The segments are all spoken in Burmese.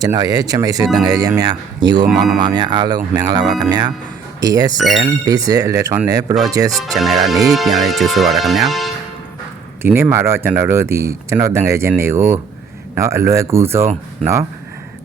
ကျွန်တော်ရဲ့ချစ်မိတ်ဆွေတန်ငယ်ချင်းများညီကိုမောင်နှမများအားလုံးမင်္ဂလာပါခင်ဗျာ ASN Basic Electronic Project Channel ကနေပြန်လည်ကြိုဆိုပါရခင်ဗျာဒီနေ့မှာတော့ကျွန်တော်တို့ဒီကျွန်တော်တန်ငယ်ချင်းတွေကိုเนาะအလွယ်ကူဆုံးเนาะ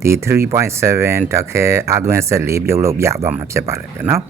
ဒီ3.7ဓာတ်ခဲအာသွင်းဆက်လေးပြုတ်လုပ်ပြသွားမှာဖြစ်ပါတယ်ဗျာเนาะ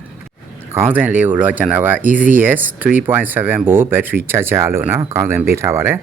ခေါင်းစဉ်လေးကိုတော့ကျွန်တော်က EZS 3.7 volt battery charger လို့เนาะခေါင်းစဉ်ပေးထားပါတယ်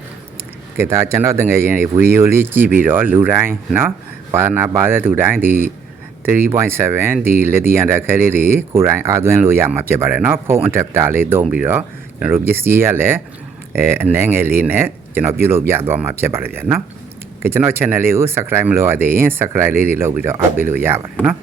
ကဲဒါကျွန်တော်တငယ်ချင်းတွေဗီဒီယိုလေးကြည့်ပြီးတော့လူတိုင်းเนาะ ဘာနာပါတဲ့သူတိုင်းဒီ3.7ဒီလီသီယမ်ဓာတ်ခဲလေးတွေကိုယ်တိုင်အားသွင်းလို့ရမှာဖြစ်ပါတယ်เนาะဖုန်း adapter လေးသုံးပြီးတော့ကျွန်တော်တို့ပစ္စည်းရလည်းအဲအနှဲငယ်လေးနဲ့ကျွန်တော်ပြုလုပ်ပြသွားမှာဖြစ်ပါတယ်ဗျာเนาะကဲကျွန်တော် channel လေးကို subscribe မလုပ်ရသေးရင် subscribe လေးတွေလုပ်ပြီးတော့အားပေးလို့ရပါတယ်เนาะ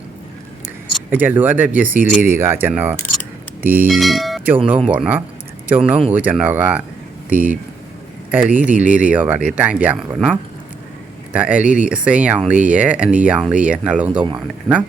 အဲကြလိုအပ်တဲ့ပစ္စည်းလေးတွေကကျွန်တော်ဒီကြုံလုံးပေါ့เนาะကြုံလုံးကိုကျွန်တော်ကဒီ LED လေးတွေရောဗာလေတိုင်ပြမှာပေါ့เนาะ ဒါ LED အစိမ်းရောင်လေးရဲ့အနီရောင်လေးရဲ့နှလုံးသုံးပါနဲ့နော်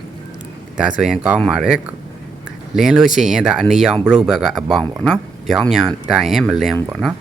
ဒါဆိုရင်ကောင်းပါတယ်လင်းလို့ရှိရင်ဒါအနီရောင် broad ဘက်ကအပေါင်းပေါ့နော်ပြောင်းမြန်တိုင်းရင်မလင်းပေါ့နော်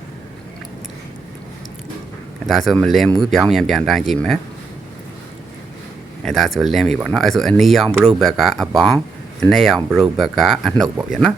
ဒါဆိုမလင်းဘူးပြောင်းမြန်ပြန်တိုင်းကြည့်မယ်အဲဒါဆိုလင်းပြီပေါ့နော်အဲဆိုအနီရောင် broad ဘက်ကအပေါင်းအနက်ရောင် broad ဘက်ကအနှုတ်ပေါ့ဗျာနော်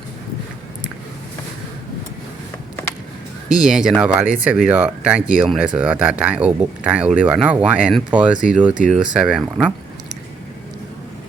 ပြီးရင်ကျွန်တော်ဗာလေးဆက်ပြီးတော့တိုင်းကြည့်အောင်မလဲဆိုတော့ဒါဒိုင်းအိုဒိုင်းအိုလေးပါနော် 1N4007 ပေါ့နော်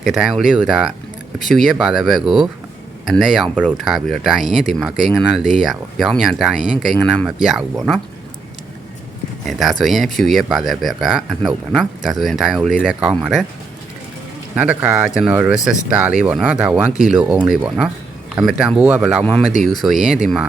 ကဲဒိုင်းအိုလေးကိုဒါအဖြူရက်ပါတဲ့ဘက်ကိုအနက်ရောင်ပရုတ်ထားပြီးတော့တိုင်းရင်ဒီမှာကိန်းကနန်း400ပေါ့ပြောင်းမြန်တိုင်းရင်ကိန်းကနန်းမပြဘူးပေါ့နော်အဲဒါဆိုရင်အဖြူရက်ပါတဲ့ဘက်ကအနှုတ်ပါနော်ဒါဆိုရင်ဒိုင်းအိုလေးလည်းကောင်းပါတယ်နောက်တစ်ခါကျွန်တော် resistor လေးပေါ့နော်ဒါ1 kilo ohm လေးပေါ့နော်ဒါပေမဲ့တန်ဖိုးကဘယ်လောက်မှမသိဘူးဆိုရင်ဒီမှာ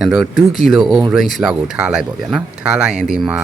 ကျွန်တော်2 kilo ohm range လောက်ကိုထားလိုက်ပေါ့ဗျာနော်ထားလိုက်ရင်ဒီမှာ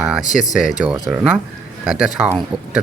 980ကျော်ဆိုတော့နော်ဒါ1000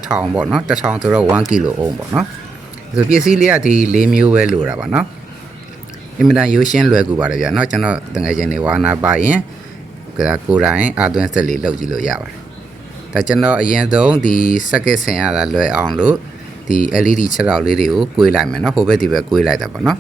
1000ပေါ့နော်1000ဆိုတော့1 kilo ohm ပေါ့နော်ဆိုပစ္စည်းလေးကဒီ၄မျိုးပဲလိုတာပါနော်အင်မတန်ရိုးရှင်းလွယ်ကူပါတယ်ဗျာနော်ကျွန်တော်တငယ်ချင်းတွေဝါနာပါရင်ဒါကိုယ်တိုင်အာသွင်းစက်လေးလုပ်ကြည့်လို့ရပါတယ်ဒါကျွန်တော်အရင်ဆုံးဒီစက်ကစ်ဆင်ရတာလွယ်အောင်လို့ဒီ LED ချက်တော့လေးတွေကို꿰လိုက်မယ်နော်ဟိုဘက်ဒီဘက်꿰လိုက်တာပေါ့နော်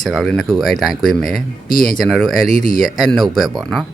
ရှလောက်လေးနှစ်ခုအဲ့တိုင်းကွေးမယ်ပြီးရင်ကျွန်တော်တို့ LED ရဲ့အနှုတ်ဘက်ပေါ့နော်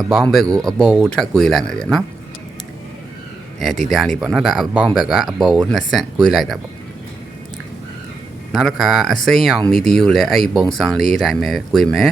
အပေါင်းဘက်ကိုအပေါ်ကိုထပ်ကွေးလိုက်မယ်ဗျနော်အဲဒီတရားလေးပေါ့နော်ဒါအပေါင်းဘက်ကအပေါ်ကို2ဆင့်ကွေးလိုက်တာပေါ့နောက်တစ်ခါအစိမ်းရောင်မီဒီကိုလည်းအဲ့ဒီပုံစံလေးအတိုင်းပဲကွေးမယ်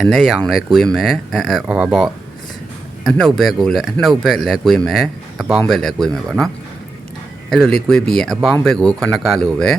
အနက်ရောင်လည်းကွေးမယ်အဲဟောပေါ့အနှုတ်ဘက်ကိုလည်းအနှုတ်ဘက်လည်းကွေးမယ်အပေါင်းဘက်လည်းကွေးမယ်ပေါ့နော်အဲ့လိုလေးကွေးပြီးရင်အပေါင်းဘက်ကိုခုနကလိုပဲ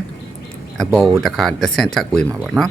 အပေါ်ကိုတစ်ခါတစ်ဆင့်ထပ်꿰မှာပေါ့နော်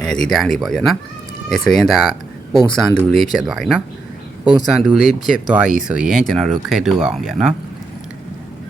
အဲဒီတိုင်းလေးပေါ့ဗျာနော်အဲဆိုရင်ဒါပုံစံတူလေးဖြစ်သွားပြီနော်ပုံစံတူလေးဖြစ်သွားပြီဆိုရင်ကျွန်တော်တို့ခဲတူအောင်ဗျာနော်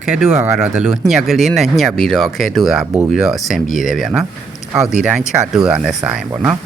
ခဲတူအောင်ကတော့ဒီလိုညှက်ကလေးနဲ့ညှက်ပြီးတော့ခဲတူတာပို့ပြီးတော့အဆင်ပြေတယ်ဗျာနော်အောက်ဒီတိုင်းချတူရနဲ့ဆိုင်ပေါ့နော်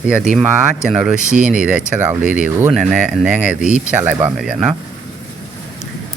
ပြီးတော့ဒီမှာကျွန်တော်တို့ရှင်းနေတဲ့ချက်တော်လေးတွေကိုနည်းနည်းအနှဲငယ်သည်ဖြတ်လိုက်ပါမယ်ဗျာနော်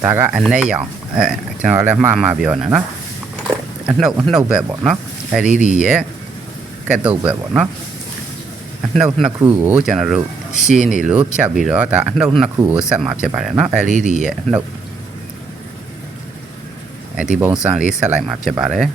ဒါကအနှဲရောင် အဲကျွန်တော်လည်းမှားမှားပြောနေနော်အနှုတ်အနှုတ်ဘက်ပေါ့နော်အဲဒီဒီရဲ့ကက်တုတ်ပဲပေါ့နော်အနှုတ်နှစ်ခုကိုကျွန်တော်တို့ရှင်းနေလို့ဖြတ်ပြီးတော့ဒါအနှုတ်နှစ်ခုကိုဆက်မှာဖြစ်ပါတယ်နော် LED ရဲ့အနှုတ်အဲဒီပုံစံလေးဆက်လိုက်မှာဖြစ်ပါတယ်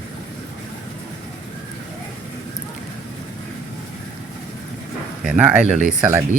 ကဲနော်အဲ့လိုလေးဆက်လိုက်ပြီ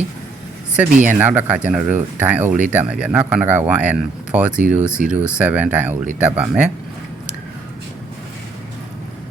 ဆက်ပြီးရင်နောက်တစ်ခါကျွန်တော်တို့ဒိုင်အုပ်လေးတက်မယ်ဗျာနော်ခုနက 1N4007 ဒိုင်အုပ်လေးတက်ပါမယ်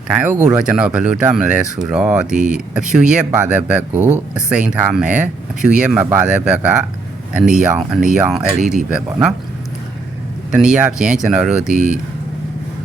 ဒိုင်အုပ်ကိုတော့ကျွန်တော်ဘယ်လိုတတ်မလဲဆိုတော့ဒီအဖြူရက်ပါတဲ့ဘက်ကိုအစိမ်းထားမယ်အဖြူရက်မပါတဲ့ဘက်ကအနီရောင်အနီရောင် LED ဘက်ပေါ့နော်တနည်းအားဖြင့်ကျွန်တော်တို့ဒီ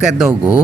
ကက်တုတ်ကို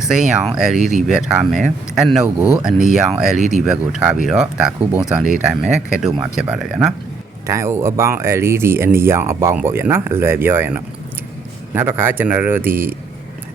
အစိမ်းရောင် LED ဘက်ထားမယ်အနှုတ်ကိုအနီရောင် LED ဘက်ကိုထားပြီးတော့ဒါခုပုံစံလေးတိုင်းပဲခက်တုတ်မှာဖြစ်ပါတယ်ဗျာနော်ဒိုင်အုပ်အပေါင်း LED အနီရောင်အပေါင်းပေါ့ဗျာနော်အလွယ်ပြောရင်တော့နောက်တစ်ခါကျွန်တော်တို့ဒီ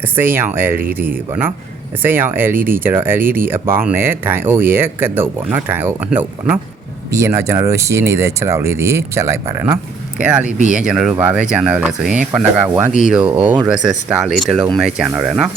အစိမ်းရောင် LED တွေပေါ့နော်အစိမ်းရောင် LED ကျတော့ LED အပေါင်းနဲ့ဒိုင်အုပ်ရဲ့ကက်တုပ်ပေါ့နော်ဒိုင်အုပ်အနှုတ်ပေါ့နော်ပြီးရင်တော့ကျွန်တော်တို့ရှင်းနေတဲ့ချက်တော့လေးတွေဖြတ်လိုက်ပါတယ်နော်ကဲအဲ့ဒါလေးပြီးရင်ကျွန်တော်တို့ဘာပဲကြံတော့လဲဆိုရင်ခုနက1 kilo ohm resistor လေးတစ်လုံးပဲကြံတော့တယ်နော်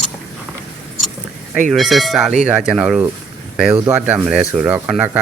အဲ့ဒီ resistor လေးကကျွန်တော်တို့ဘယ်ဟိုသွားတက်မလဲဆိုတော့ခုနက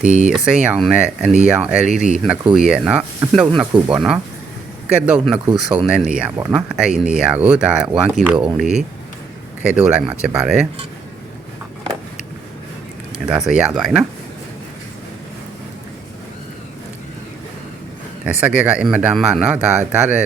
ဒီအစိမ်းရောင်နဲ့အနီရောင် LED နှစ်ခုရဲ့เนาะအနှုတ်နှစ်ခုပေါ့နော်ကက်တုပ်နှစ်ခုစုံတဲ့နေရာပေါ့နော်အဲ့ဒီနေရာကိုဒါ1 kilo ohm လေး ခဲတို့လိုက်မှာဖြစ်ပါတယ်အဲဒါဆိုရသွားပြီနော် ဒါစက်ကက်ကအင်မတန်မှเนาะဒါဒါတဲ့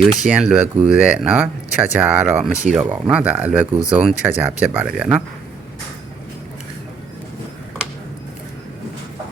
ယူရှင်းလွယ်ကူတဲ့เนาะချာချာကတော့မရှိတော့ပါဘူးเนาะဒါအလွယ်ကူဆုံးချာချာဖြစ်ပါတယ်ဗျာเนาะ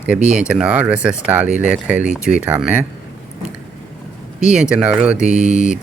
ကဲပြီးရင်ကျွန်တော် resistor လေးလည်းခဲလေးကျွေးထားမယ်ပြီးရင်ကျွန်တော်တို့ဒီ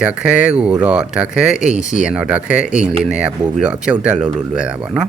ဓာတ်ခဲကိုတော့ဓာတ်ခဲအိမ်ရှိရင်တော့ဓာတ်ခဲအိမ်လေးနဲ့ပို့ပြီးတော့အဖြုတ်တက်လို့လို့လွယ်တာပေါ့เนาะ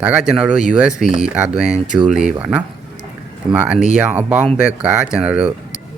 ဒါကကျွန်တော်တို့ USB အသွင်းဂျိုးလေးပါเนาะဒီမှာအနီရောင်အပေါင်းဘက်ကကျွန်တော်တို့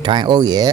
ဒိုင်အုပ်ရဲ့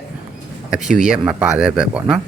အဖြူရဲ့မပါတဲ့ဘက်ပေါ့เนาะ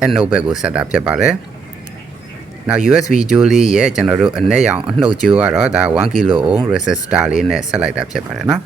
အဲ့နှုတ်ဘက်ကိုဆက်တာဖြစ်ပါတယ်နောက် USB ဂျိုးလေးရဲ့ကျွန်တော်တို့အနက်ရောင်အနှုတ်ဂျိုးကတော့ဒါ1 kilo ohm resistor လေးနဲ့ဆက်လိုက်တာဖြစ်ပါတယ်เนาะ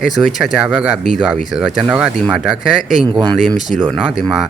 အဲ့ဆိုချက်ကြဘက်ကပြီးသွားပြီဆိုတော့ကျွန်တော်ကဒီမှာဓာတ်ခဲအိမ်ခွန်လေးမရှိလို့เนาะဒီမှာ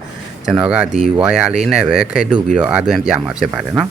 ကျွန်တော်ကဒီဝါယာလေးနဲ့ပဲခဲတုပြီးတော့အသွင်းပြမှာဖြစ်ပါတယ်เนาะ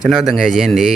ကျွန်တော်တငယ်ချင်းနေ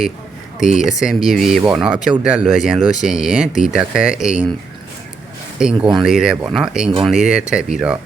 ဒီအဆင်ပြေပြေပေါ့နော်အဖြုတ်တက်လွယ်ခြင်းလို့ရှိရင်ဒီတခဲအိမ်အိမ်ကွန်လေးတဲ့ပေါ့နော်အိမ်ကွန်လေးတဲ့ထည့်ပြီးတော့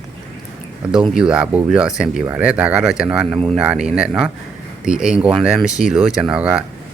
အသုံးပြုတာပို့ပြီးတော့အဆင်ပြေပါတယ်ဒါကတော့ကျွန်တော်ကနမူနာအနေနဲ့နော်ဒီအိမ်ကွန်လည်းမရှိလို့ကျွန်တော်က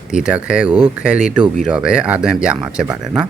ဒီတခဲကိုခဲလေးတို့ပြီးတော့ပဲအာသွင်းပြမှာဖြစ်ပါတယ်နော်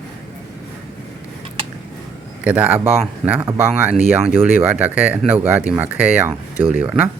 ကဲဒါအပေါင်းနော်အပေါင်းကအနီအောင်ဂျိုးလေးပါတခဲအနှုတ်ကဒီမှာခဲအောင်ဂျိုးလေးပါနော်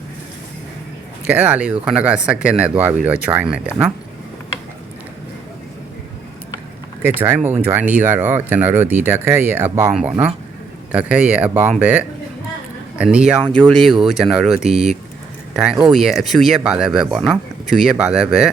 ကဲအဲ့ဒါလေးကိုခုနကစက္ကန့်နဲ့သွားပြီးတော့ join မယ်ဗျနော် ကဲ join မုံ join နီးကတော့ကျွန်တော်တို့ဒီတခဲရဲ့အပေါင်းပေါ့နော်တခဲရဲ့အပေါင်းပဲအနီအောင်ကြိုးလေးကိုကျွန်တော်တို့ဒီဒိုင်အုပ်ရဲ့အဖြူရက်ပါတဲ့ဘက်ပေါ့နော်အဖြူရက်ပါတဲ့ဘက်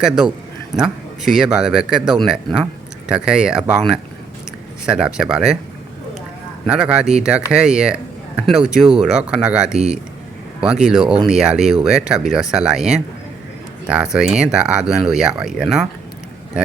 ကက်တုတ်နော်ဖြူရက်ပါတဲ့ဘက်ကက်တုတ်နဲ့နော်တခဲရဲ့အပေါင်းနဲ့ဆက်တာဖြစ်ပါတယ်နောက်တစ်ခါဒီဓာတ်ခဲရဲ့အနှုတ်ကျိုးကိုတော့ခုနကဒီ1ကီလိုအုံးနေရာလေးကိုပဲထပ်ပြီးတော့ဆက်လိုက်ရင်ဒါဆိုရင်ဒါအာသွင်းလို့ရပါပြီဗျနော်ဒါ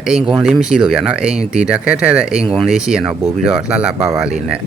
အိမ်ကွန်လေးမရှိလို့ဗျနော်အိမ်ဒီဓာတ်ခဲထည့်တဲ့အိမ်ကွန်လေးရှိရင်တော့ပို့ပြီးတော့လှလှပပလေးနဲ့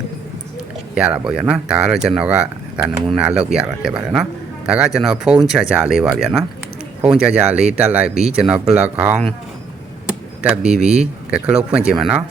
ရတာပေါ့ဗျနော်ဒါကတော့ကျွန်တော်ကဒါနမူနာလုပ်ပြတာဖြစ်ပါတယ်နော်ဒါကကျွန်တော်ဖုန်းချာချာလေးပါဗျနော်ဖုန်းချာချာလေးတက်လိုက်ပြီးကျွန်တော် plug ခေါင်းတက်ပြီးပြီးကဲခလုတ်ဖွင့်ကြည့်မယ်နော်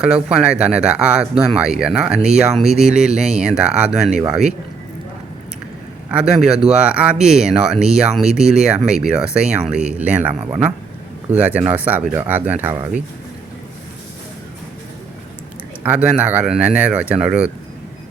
ခလုတ်ဖွင့်လိုက်တာနဲ့ဒါအာသွင်းပါပြီဗျာနော်အနီရောင်မီးသီးလေးလင်းရင်ဒါအာသွင်းနေပါပြီအာသွင်းပြီးတော့ तू ကအာပြည့်ရင်တော့အနီရောင်မီးသီးလေးကမှိတ်ပြီးတော့အစိမ်းရောင်လေးလင်းလာမှာပေါ့နော် ခုကကျွန်တော်စပြီးတော့အာသွင်းထားပါပြီအာသွင်းတာကတော့နည်းနည်းတော့ကျွန်တော်တို့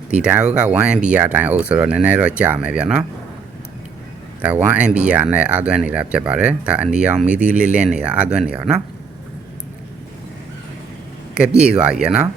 ဒီဒိုင်အိုက 1A တိုင်အိုဆိုတော့နည်းနည်းတော့ကြာမယ်ဗျာနော်ဒါ 1A နဲ့အာသွင်းနေတာဖြစ်ပါတယ်ဒါအနီရောင်မီးသီးလေးလင်းနေတာအာသွင်းနေရောနော်ကပြည့်သွားပြီရနော်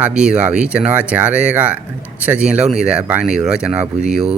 အပြည့်သွားပြီကျွန်တော်ကဂျားတွေကချက်ချင်းလုပ်နေတဲ့အပိုင်းတွေကိုတော့ကျွန်တော်ဗီဒီယို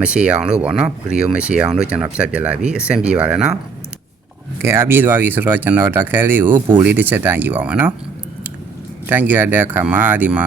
မရှိအောင်လို့ပေါ့နော်ဗီဒီယိုမရှိအောင်လို့ကျွန်တော်ဖြတ်ပြလိုက်ပြီအဆင်ပြေပါတယ်နော် ကဲအပြည့်သွားပြီဆိုတော့ကျွန်တော်တခဲလေးကိုဘူလေးတစ်ချက်တိုင်ကြည့်ပါမယ်နော်တိုင်ကြည့်ရတဲ့အခါမှာဒီမှာ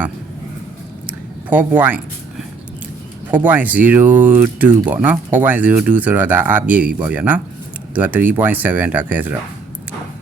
4.4.02ပေါ့နော်4.02ဆိုတော့ဒါအပြည့်ပြီပေါ့ဗျာနော်သူက3.7တခဲဆိုတော့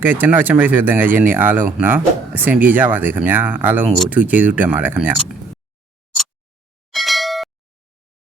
ကဲကျွန်တော်ချမိတ်ဆွေတန်ငယ်ချင်းတွေအားလုံးနော်အဆင်ပြေကြပါစေခင်ဗျာအားလုံးကိုအထူးကျေးဇူးတင်ပါတယ်ခင်ဗျာ